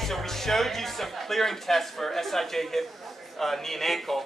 So, we showed you some clearing tests for SIJ hip, uh, knee and ankle.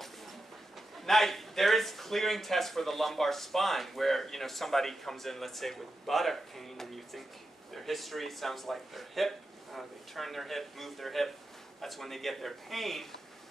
Now, there is clearing tests for the lumbar spine where, you know, somebody comes in, let's say, with buttock pain and you think their history sounds like their hip. Uh, they turn their hip, move their hip. That's when they get their pain.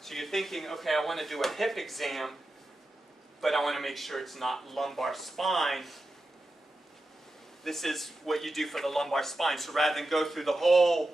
So you're thinking, okay, I want to do a hip exam, but I want to make sure it's not lumbar spine. This is what you do for the lumbar spine. So rather than go through the whole,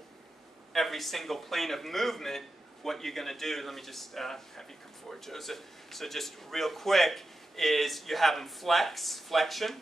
every single plane of movement, what you're going to do, let me just uh, have you come forward, Joseph. So just real quick, is you have them flex, flexion.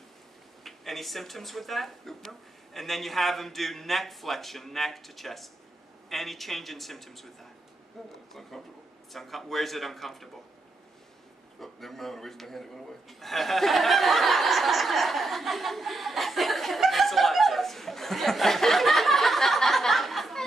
Any symptoms with that? Nope. No? And then you have them do neck flexion, neck to chest. Any change in symptoms with that? Uh, It's uncomfortable. It's uncom- where is it uncomfortable? Oh, never mind, when I raised my hand, it went away. Thanks a lot, Joseph.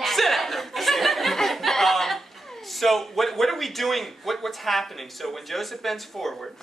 Sit down. Um, so what, what are we doing? What, what's happening? So when Joseph bends forward,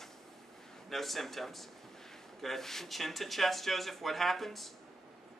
no symptoms. Good. Chin to chest, Joseph, what happens?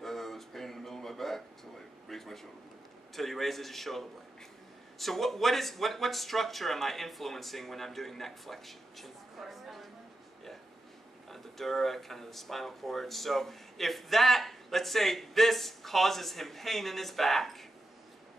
Uh, there's pain in the middle of my back until I raise my shoulder. Until he raises his shoulder blade. So what, what, is, what, what structure am I influencing when I'm doing neck flexion? Chin. Yeah. Uh, the dura, kind of the spinal cord. So if that, let's say this causes him pain in his back,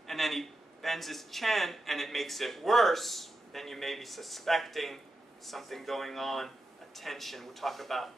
and then he bends his chin and it makes it worse, then you may be suspecting something going on, a tension. We'll talk about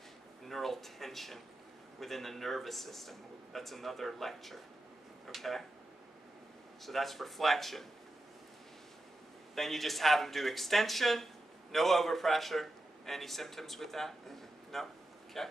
neural tension within the nervous system. That's another lecture. Okay? So that's for flexion. Then you just have him do extension, no overpressure. Any symptoms with that? No? Okay.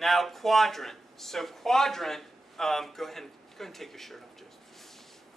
Now quadrant. So quadrant, um, go ahead and go ahead and take your shirt off, Joseph.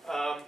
Um,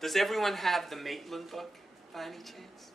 does everyone have the Maitland book by any chance?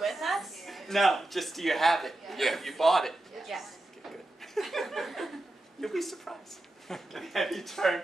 With us? No, just do you have it? Yeah. You bought it. Yes. Okay, good. You'll be surprised. have you turn,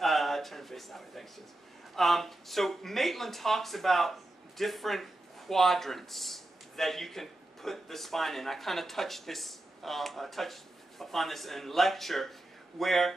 uh, turn face that way. Thanks, Joseph. Um, so Maitland talks about different quadrants that you can put the spine in. I kind of touched this, uh, uh, touched upon this in lecture, where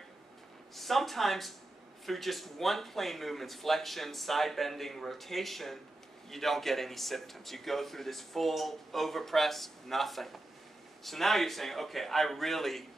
sometimes through just one plane movements, flexion, side bending, rotation, you don't get any symptoms. You go through this full overpress, nothing. So now you're saying, okay, I really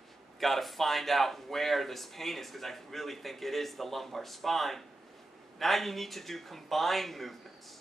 got to find out where this pain is because I really think it is the lumbar spine. Now you need to do combined movements.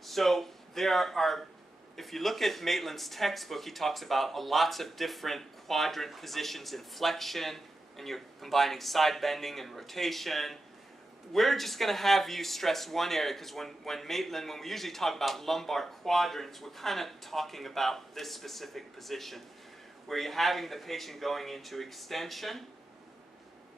So there are, if you look at Maitland's textbook, he talks about lots of different quadrant positions in flexion, and you're combining side bending and rotation. We're just going to have you stress one area because when, when Maitland, when we usually talk about lumbar quadrants, we're kind of talking about this specific position where you're having the patient going into extension,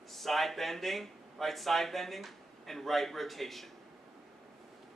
side bending, right side bending, and right rotation.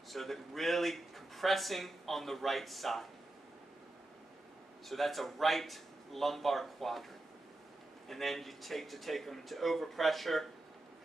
So that really compressing on the right side. So that's a right lumbar quadrant. And then you take to take them to overpressure,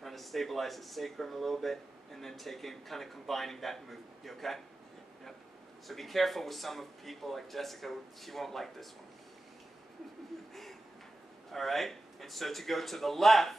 kind of stabilize the sacrum a little bit, and then taking kind of combining that movement. You okay? Yep. So be careful with some of people like Jessica. She won't like this one. All right. And so to go to the left,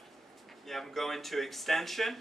you have them go into extension,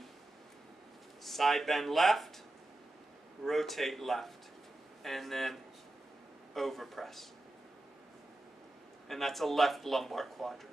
side bend left, rotate left, and then overpress. And that's a left lumbar quadrant.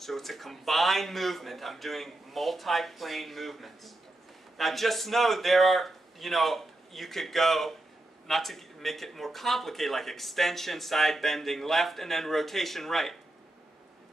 So it's a combined movement. I'm doing multi-plane movements. Now just know there are, you know, you could go, not to make it more complicated, like extension, side bending left, and then rotation right.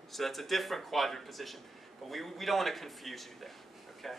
So that's a different quadrant position. But we, we don't want to confuse you there, okay?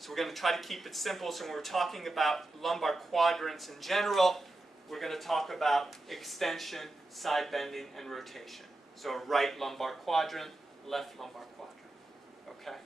So we're going to try to keep it simple. So when we're talking about lumbar quadrants in general, we're going to talk about extension, side bending, and rotation. So a right lumbar quadrant, left lumbar quadrant. Okay?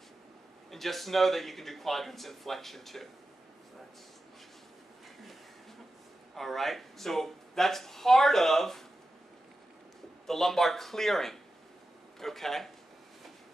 And just know that you can do quadrants in flexion too. All right. So that's part of the lumbar clearing. Okay?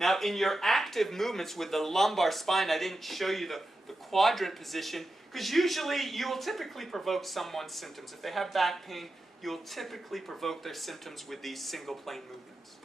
Now, in your active movements with the lumbar spine, I didn't show you the, the quadrant position because usually you will typically provoke someone's symptoms. If they have back pain, you will typically provoke their symptoms with these single plane movements.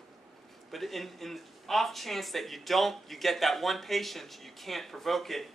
But in, in off chance that you don't, you get that one patient, you can't provoke it,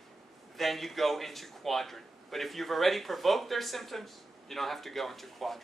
then you go into quadrant. But if you've already provoked their symptoms, you don't have to go into quadrant.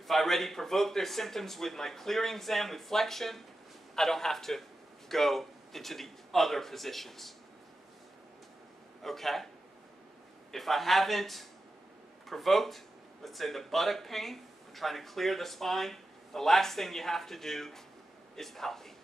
If I already provoked their symptoms with my clearing exam with flexion, I don't have to go into the other positions. Okay? If I haven't provoked, let's say the buttock pain, I'm trying to clear the spine, the last thing you have to do is palpate.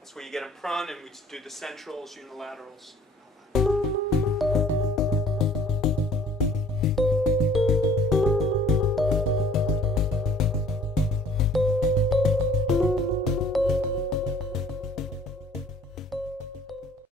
That's where you get them prone and we do the centrals, unilaterals,